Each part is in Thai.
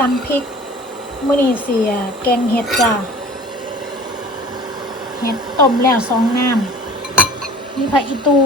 ตำพริกมื้อนี้เสียแกงเห็ดจ้าเห็ดต้มแล้วสองน้ำมีผักอีตู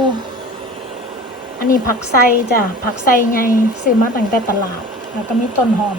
อันนี้ผักไส้จ้ะผักไส้ไงซื้อมาตั้งแต่ตลาด แล้วก็มีต้นหอม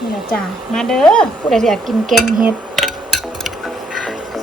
นี่แหละจ้ะมาเด้อผู้ใดอยากกินแกงเห็ด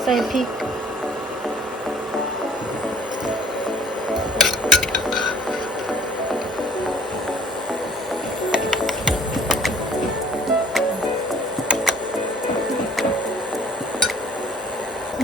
ใส่พริก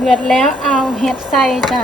ดือดแล้วเอาเห็ดใส่จ้ะ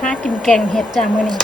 หากินแกงเห็ดจ้ะมื้อนี้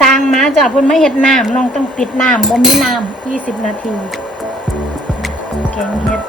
สร้างมาจ้ะเพิ่นไม่เห็ดน้ำน้องต้องปิดน้ำบ่มีน้ำยี่สิบนาที แกงเห็ด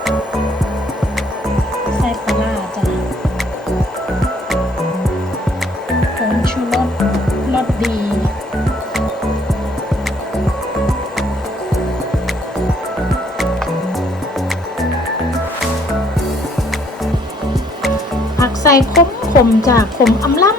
ผักใส่มขมจากขมอำลับ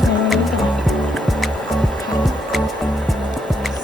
ใส่ลงกัน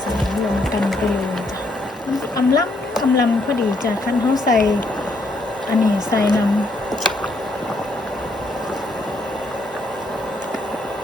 ใส่ลงกันไปเลยจ้ะอำลับกำลังพอดีจ้ะขั้นเขาใส่อันนี้ใส่น้ำ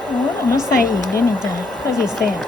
โอ้เอามาใส่อีกได้นี่จ้ะก็สิแซ่บ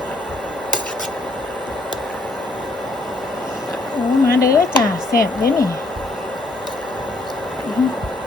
โอ้มาเด้อจ้ะแซ่บเด้นี่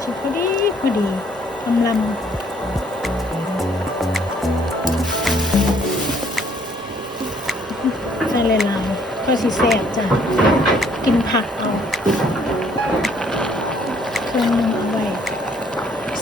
ชิพอดีพอดีกำลังใส่เลยลายๆก็สิแซ่บจ้ะกินผักเอาเครื่องมือเอาไว้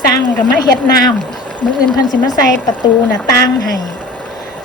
สร้างกับมาเฮ็ดน้ำมืออื่นพันสิมาใส่ประตูหน้าต่างให้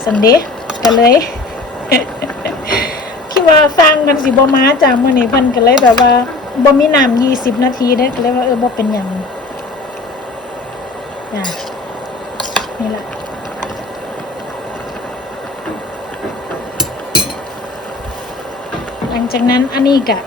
สันเดะก็เลยคิดว่าสร้างมันสิบ่มาจากมื้อนี้พิ่นก็เลยแบบว่า บ่มีน้ำยี่สิบนาทีเด้อก็เลยว่าเออบ่เป็นหยังจ้ะนี่แหละหลังจากนั้นอันนี้ก็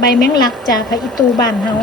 ใบแมงลักจากพระอิตูบ้านเฮา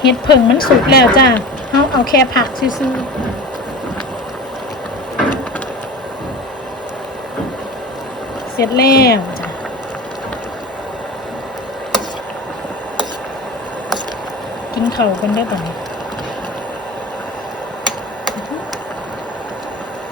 เห็ดเผิงมันสุกแล้วจ้าเฮาเอาแค่ผักซื่อเสร็จแล้วจ้ะ กิน เข่ากันได้ป่ะเนี่ย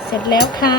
เสร็จแล้วค่ะ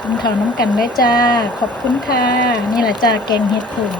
กินข้าวน้ำกันได้จ้า ขอบคุณค่ะ นี่แหละจ้าแกงเห็ดผง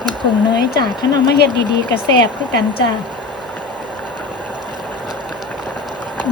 เห็ดผงน้อยจ้าข้าเอามาเห็ดดีๆกระแสบคือกันจ้า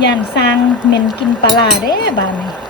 ย่านสร้างเหม็นกินปลาร้าเด้บ้านนี้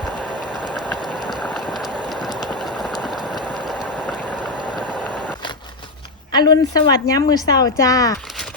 รุณสวัสดิ์ย้ำมือเศร้าจ้า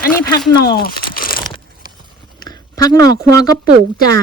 อันนี้ผักหนอกผักหนอกครัวก็ปลูกจ้า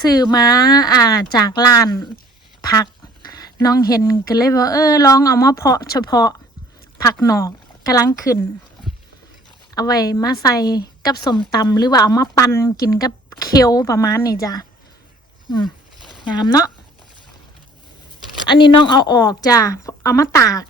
ซื้อมาอ่าจากร้านผักน้องเห็นก็เลยว่าเออลองเอามาเพาะเฉพาะผักหนอกกำลังขึ้น เอาไว้มาใส่กับสมตำหรือว่าเอามาปั่นกินกับเคี้ยวประมาณนี้จ้ะอืมงามเนาะอันนี้น้องเอาออกจ้ะเอามาตาก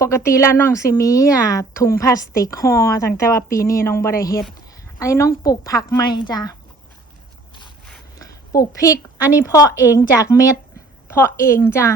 ปกติแล้วน้องสิมีอ่าถุงพลาสติกห่อตั้งแต่ว่าปีนี้น้องบ่ได้เฮ็ด อันนี้น้องปลูกผักใหม่จ้ะ ปลูกพริก อันนี้เพาะเองจากเม็ด เพาะเองจ้ะ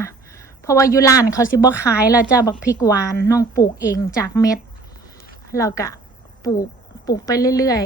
เพราะว่าอยูร้านเขาสิบ่ขายแล้วจ้ะบักพริกหวานน้องปลูกเองจากเม็ดแล้วก็ปลูกปลูกไปเรื่อย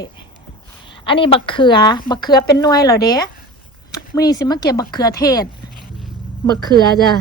ๆ อันนี้บักเขือ บักเขือเป็นน่วยเหรอเด้มือนี้สิมาเก็บบักเขือเทศ บักเขือจ้ะ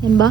เห็นบ่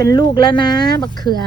เป็นลูกแล้วนะบักเขือ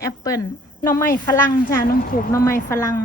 แอปเปิลหน่อไม้ฝรั่งจ้ะน้องปลูกหน่อไม้ฝรั่ง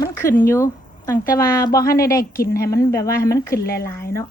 มันขึ้นอยู่ตั้งแต่ว่าบ่ทันได้ได้กินให้มันแบบว่าให้มันขึ้นหลาย ๆ เนาะ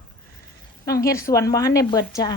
น้องเฮ็ดสวนบ่ทันได้เบิดจ้ะ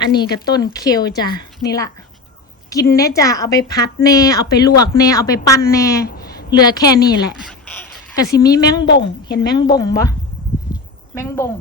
อันนี้ก็ต้นเคลจ้ะนี่ละกินแน่จ้ะเอาไปพัดแน่เอาไปลวกแน่เอาไปปั้นแน่เหลือแค่นี้แหละก็สิมีแมงบ่ง เห็นแมงบ่งบ่แมงบ่ง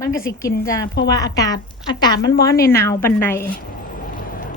มันก็สิกินจ้ะเพราะว่าอากาศอากาศมันบ่ทันได้หนาวปานใด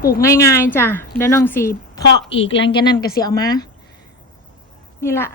ปลูกง่ายๆจ้ะเดี๋ยวน้องสิเพาะอีกหลังจากนั้นก็สิเอามา นี่ละ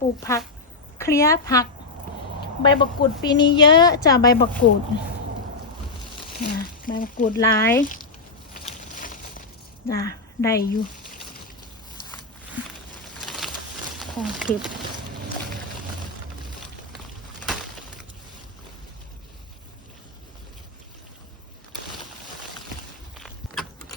ปลูกผักเคลียร์ผัก ใบบักกูดปีนี้เยอะจ้ะใบบักกูดใบบักกูดหลายจ้ะได้อยู่ของเก็บ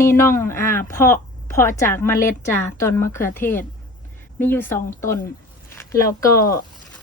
นี้น้องอ่าเพาะเพาะจากเมล็ดจากต้นมะเขือเทศ มีอยู่สองต้น แล้วก็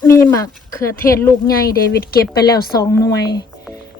มีมะเขือเทศลูกใหญ่เดวิดเก็บไปแล้วสองหน่วย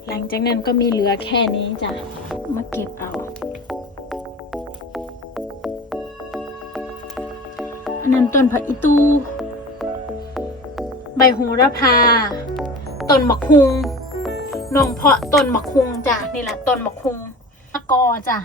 หลังจากนั้นก็มีเหลือแค่นี้จ้ะมาเก็บเอาอันนั้นต้นผักอีตูใบโหระพาต้นมะคุงน้องเพาะต้นมะคุงจ้ะนี่แหละต้นมะคุงมะกอจ้ะ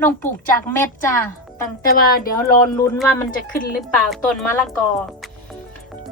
น้องปลูกจากเม็ดจ้ะตั้งแต่ว่าเดี๋ยวรอลุ้นว่ามันจะขึ้นหรือเปล่าต้นมะละกอ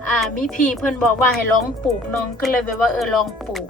อ่ามีพี่เพื่อนบอกว่าให้ลองปลูกน้องก็เลยแบบว่าเออลองปลูก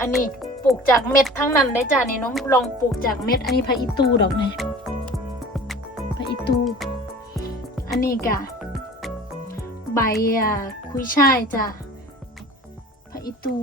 อันนี้ปลูกจากเม็ดทั้งนั้นได้จ้ะนี่น้องลองปลูกจากเม็ด อันนี้พระอิตูดอกนี่พระอิตู อันนี้กะใบอะคุยช่ายจ้ะพระอิตู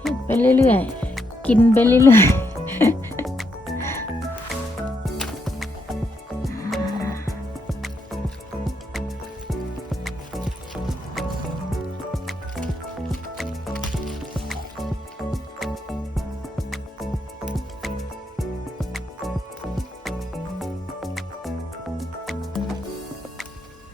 เฮ็ดไปเรื่อยๆ กินไปเรื่อยๆ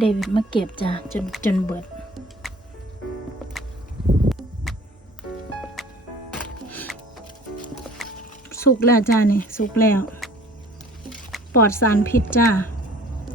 เดวิดมาเก็บจ้ะจนจนเบิด สุกแล้วจ้านี่สุกแล้ว ปลอดสารพิษจ้า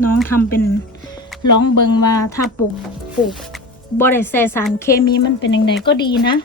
น้องทำเป็นร้องเบิงว่าถ้าปลูกปลูกบ่ได้ใส่สารเคมีมันเป็นยังไงก็ดีนะ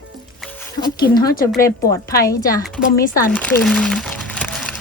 เขากินเขาจะเบรปลอดภัยจ้ะบ่มีสารเคมี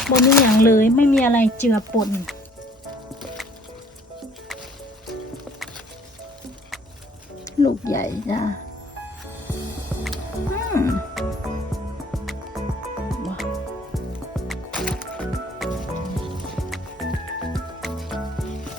บ่มีอย่างเลยไม่มีอะไรเจือปน ลูกใหญ่จ้า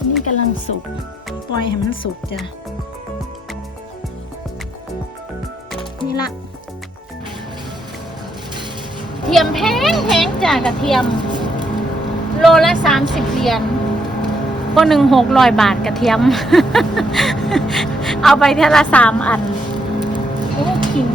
นี่กำลังสุก ปล่อยให้มันสุกจ้ะ นี่ละ เทียมแพงแพงจ้ะกระเทียม โลละสามสิบเหรียญก็หนึ่งหกร้อยบาทกระเทียม เอาไปเท่าละสามอัน โอ้ขิง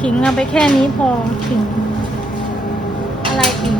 ขิงเอาไปแค่นี้พอขิง อะไรอีก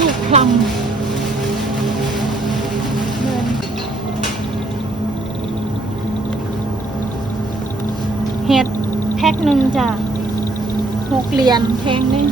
ลูกคลำเดินเห็ดแพ็คหนึ่งจ้ะหกเหรียญแพงเลย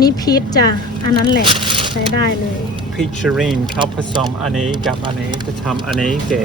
นี่พีชจ้ะ อันนั้นแหละใช้ได้เลยพิชรีนเขาผสมอันนี้กับอันนี้จะทำอันนี้เก๋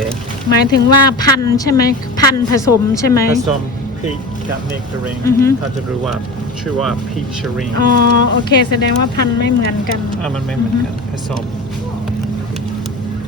หมายถึงว่าพันธุ์ใช่ไหมพันธุ์ผสมใช่ไหม ผสมพีชกับเนกเตอรีนอือฮึ เขาจะรู้ว่าชื่อว่าพีชรีนอ๋อโอเค แสดงว่าพันธุ์ไม่เหมือนกัน อะมันไม่เหมือนกันผสม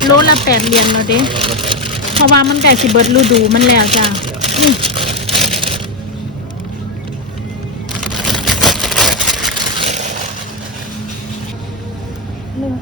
โลละแปดเหรียญเราเด้เพราะว่ามันไก่สิเบิดฤดูมันแล้วจ้ะ อืม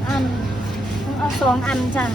อันต้องเอาสองอันจ้ะ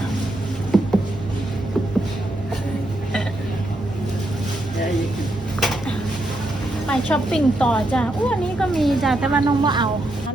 ไปช้อปปิ้งต่อจ้ะอู้อันนี้ก็มีจ้ะแต่ว่าน้องว่าเอา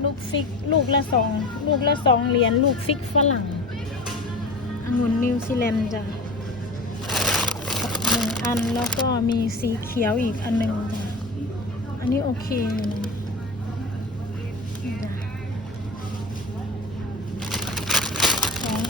ลูกฟิกลูกละสองลูกละสองเหรียญลูกฟิกฝรั่งองุ่นนิวซีแลนด์จ้ะหนึ่งอันแล้วก็มีสีเขียวอีกอันหนึ่งจ้ะอันนี้โอเคอยู่นะนี่จ้ะ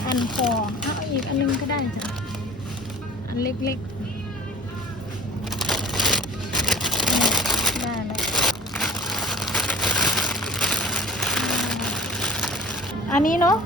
สองอันพอเอาอีกอันนึงก็ได้จ้ะ อันเล็กๆได้แล้วอันนี้เนาะ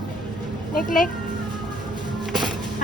เล็กๆไป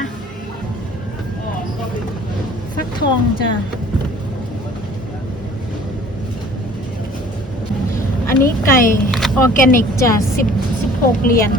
ฟักทองจ้ะ อันนี้ไก่ออร์แกนิกจ้ะสิบสิบหกเหรียญ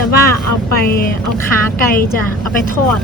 แต่ว่าเอาไปเอาขาไก่จ้ะเอาไปทอด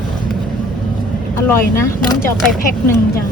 อร่อยนะ น้องจะเอาไปแพ็คหนึ่งจ้ะ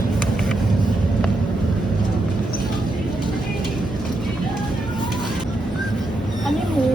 อันนี้หมู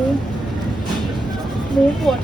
หมูบด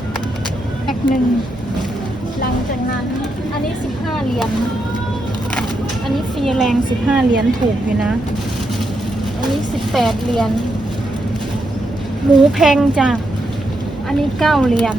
แพ็คหนึ่งหลังจากนั้น อันนี้สิบห้าเหรียญอันนี้ฟรีแรงสิบห้าเหรียญถูกอยู่นะ อันนี้สิบแปดเหรียญหมูแพงจ้ะ อันนี้เก้าเหรียญ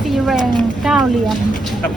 ฟรีแรงเก้าเหรียญครับ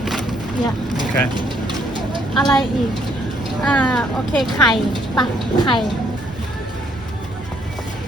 เนี่ย Okay. อะไรอีก อ่า โอเค ไข่ปะไข่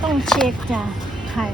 ต้องเช็คจ้ะ ไข่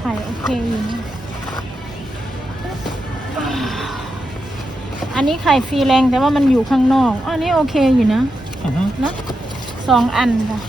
ไข่ โอเคอยู่นะอันนี้ไข่ฟรีแรงแต่ว่ามันอยู่ข้างนอกออันนี้โอเคอยู่นะ Mm-hmm. นะสองอันค่ะ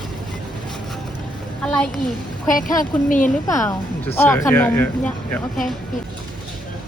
อะไรอีก เควกค่ะ คุณมีหรือเปล่า Just, อ๋อ uh, ขนม yeah, yeah, เนี่ย yeah. โอเคปิด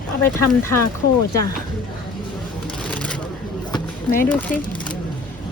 เอาไปทำทาโคจ้ะไหนดูสิ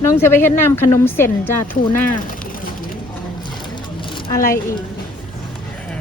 น้องจะไปเฮ็ดน้ำขนมเส้นจ้ะทูน่า อะไรอีก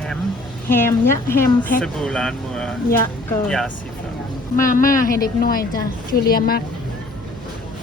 Ham. แฮมเนี่ยแฮมแพ็ค Sebulan mua ยะเกิน yasifa. มาม่าให้เด็กน้อยจ้ะจูเลียมัก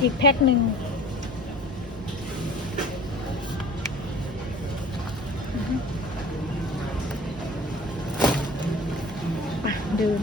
อีกแพ็คหนึ่ง เดิน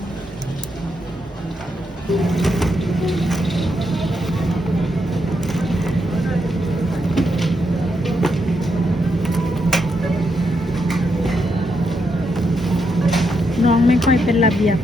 น้องไม่ค่อยเป็นระเบียบ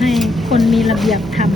ให้คนมีระเบียบทำ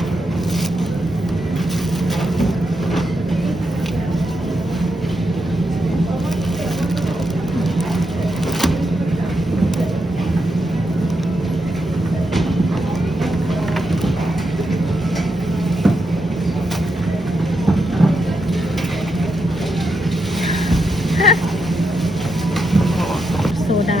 โซดา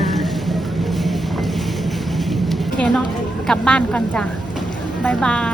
โอเคเนาะกลับ บ้านก่อนจ้ะบายบาย